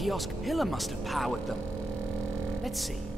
kiosk pillar must have powered them. Let's see.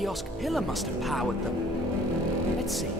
Kiosk pillar must have powered them. Let's see.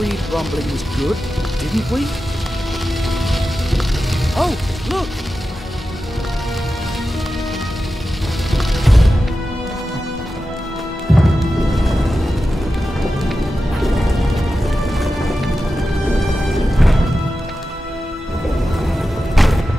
Agreed rumbling was good, didn't we? Oh, look!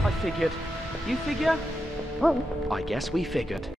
I figured. You figure? Oh. I guess we figured.